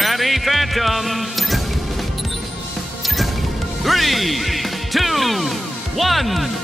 Danny Phantom. Three, two, one.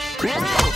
Ow!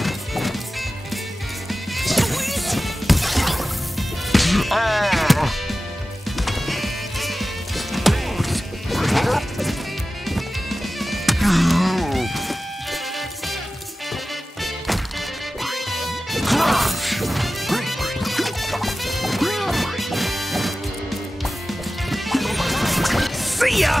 See ya!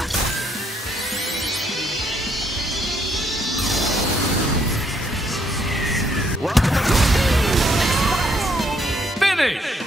Finish!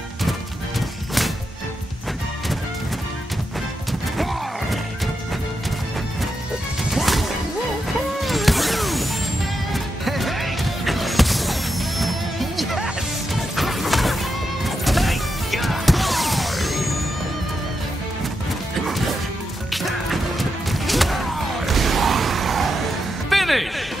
Finish!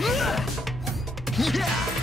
Finish!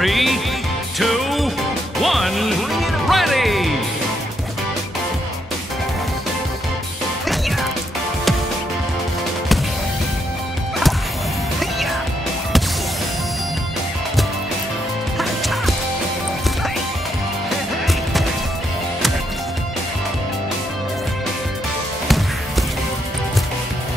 Three, two,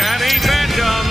Danny Phantom!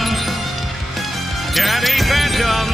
Danny Phantom!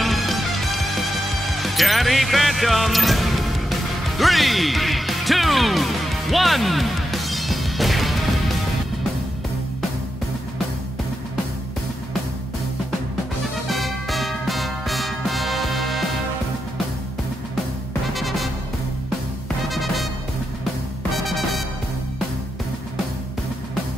Danny Phantom! Three, two, one,